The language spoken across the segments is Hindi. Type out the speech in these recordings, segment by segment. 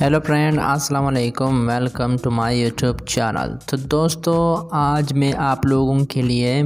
हेलो फ्रेंड अस्सलाम वालेकुम welcome to my YouTube channel तो दोस्तों, आज मैं आप लोगों के लिए,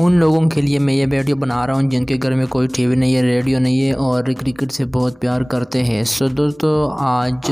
उन लोगों के लिए मैं ये वीडियो बना रहा हूँ जिनके घर में कोई टीवी नहीं है रेडियो नहीं है और क्रिकेट से बहुत प्यार करते हैं। सो दोस्तों, आज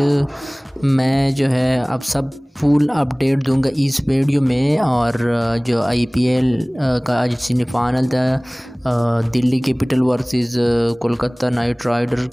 मैं जो है अब सब फुल अपडेट दूँगा इस वीडियो में और जो आईपीएल का आज सेमीफाइनल था Delhi capital versus Kolkata knight rider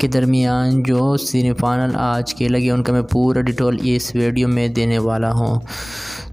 के दरमियान जो सेमीफाइनल आज खेला गया, उनका मैं पूरा डिटेल इस वीडियो में देने वाला हूँ।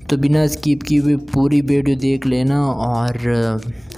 तो बिना स्किप किए हुए पूरी वीडियो देख लेना और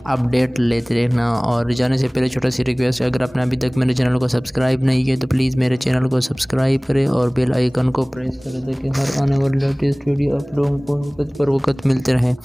अपडेट लेते रहना और जाने से पहले छोटा सी रिक्वेस्ट है अगर आपने अभी तक मेरे चैनल को सब्सक्राइब नहीं किया तो प्लीज़ मेरे चैनल को सब्सक्राइब करें और बेल आइकन को प्रेस करें ताकि हर आने वाले लेटेस्ट वीडियो आप लोगों को वक्त पर वक्त मिलते रहें।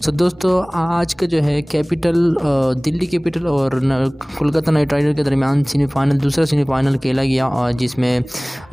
सो so, दोस्तों आज का जो है कैपिटल दिल्ली कैपिटल और कोलकाता नाइट राइडर के दरमियान सेमीफाइनल दूसरा सेमीफाइनल खेला गया और जिसमें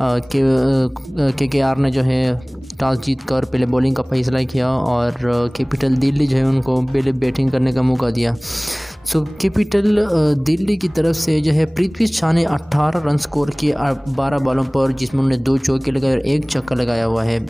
के के आर ने जो है टॉस जीत कर पहले बॉलिंग का फैसला किया और कैपिटल दिल्ली जो है उनको पहले बैटिंग करने का मौका दिया। सो कैपिटल दिल्ली की तरफ़ से जो है पृथ्वी शाह ने 18 रन स्कोर किए 12 बॉलों पर, जिसमें उन्होंने दो चौके लगाए और एक चक्का लगाया हुआ है।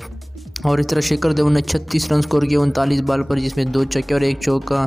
और इस तरह शेखर देव ने छत्तीस रन स्कोर किए, उनतालीस बॉल पर, जिसमें दो चक्के और एक चौका।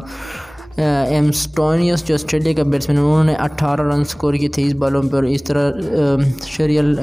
एम स्टोनियस जो ऑस्ट्रेलिया का बैट्समैन उन्होंने 18 रन स्कोर किए इस बॉलों पर। इस तरह शरियल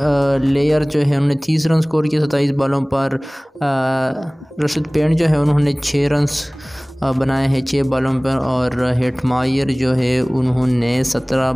लेयर जो है, उन्होंने तीस रन स्कोर किए सत्ताईस बॉलों पर रशद पेंट जो है, उन्होंने छः रन बनाए हैं छः बॉलों पर और हेटमायर जो है, उन्होंने सत्रह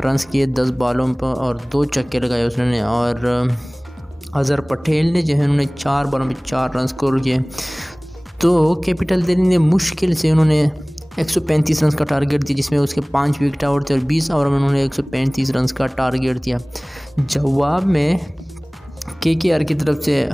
रन किए, दस बॉलों पर और दो चक्के लगाए उसने और अज़हर पटेल ने जो है, उन्होंने चार बॉलों पर चार रन स्कोर किए। तो कैपिटल दिल्ली ने मुश्किल से उन्होंने 135 रन का टारगेट दिया, जिसमें उसके पाँच विकेट आउट थे और 20 ओवर में उन्होंने 135 रन का टारगेट दिया। जवाब में के के आर की तरफ़ से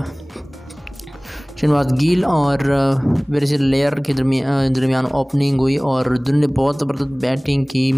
शनवाज गिल और वेरसिल लेयर के दरमियान ओपनिंग हुई और दोनों ने बहुत ज़बरदस्त बैटिंग की।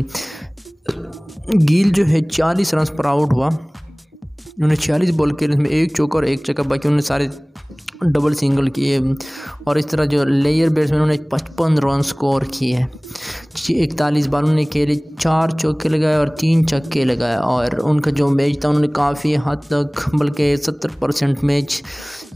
गिल जो है, चालीस रन पर आउट हुआ। उन्होंने छियालीस बॉल के में एक चौका और एक चक्का, बाकी उन्होंने सारे डबल सिंगल किए। और इस तरह जो लेयर बैट्समैन उन्होंने पचपन रन स्कोर किए। इकतालीस बार उन्होंने खेले, चार चौके लगाए और तीन छक्के लगाए। और उनका जो मैच था, उन्होंने काफ़ी हद तक, बल्कि सत्तर परसेंट मैच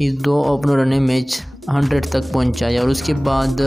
इस दो ओपनरों ने मैच हंड्रेड तक पहुँचाया और उसके बाद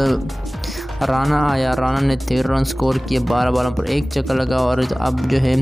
राना आया। राना ने तेरह रन स्कोर किए, बारह बारह पर एक चक्कर लगा। और अब जो है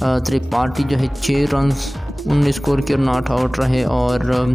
त्रिपाठी जो है छः रन उन्नीस स्कोर किए और नॉट आउट रहे। और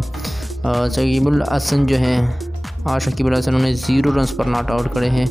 शकीबुल हसन जो है आज शकीबुल हसन उन्हें ज़ीरो रन पर नॉट आउट करे हैं।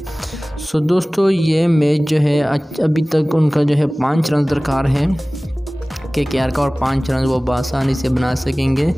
सो दोस्तों, ये मैच जो है अभी तक उनका जो है पाँच रन दरकार है। के के आर का और पाँच रन वो बसानी से बना सकेंगे।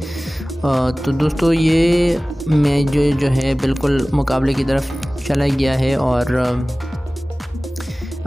तो दोस्तों, ये मैच जो जो है बिल्कुल मुकाबले की तरफ़ चला गया है और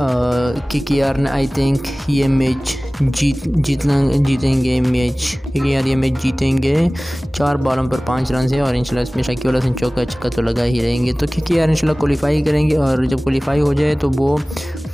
के के आर ने आई थिंक ये मैच जीत जीतना जीतेंगे मैच। क्योंकि यार ये मैच जीतेंगे चार बॉलों पर पाँच रन से और इंशाल्लाह इसमें शकील हसन चौका छक्का तो लगा ही रहेंगे। तो क्योंकि यार इंशाल्लाह क्वालिफाई करेंगे और जब क्वालिफाई हो जाए तो वो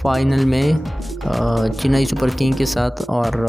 फाइनल में चेन्नई सुपर किंग के साथ और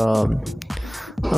आ,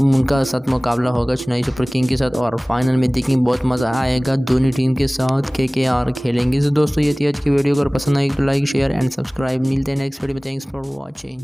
उनका साथ मुकाबला होगा चेन्नई सुपर किंग के साथ और फाइनल में देखेंगे बहुत मज़ा आएगा दोनों टीम के साथ के के आर खेलेंगे। तो दोस्तों ये थी आज की वीडियो अगर पसंद आई तो लाइक शेयर एंड सब्सक्राइब मिलते हैं नेक्स्ट वीडियो में। Thanks for watching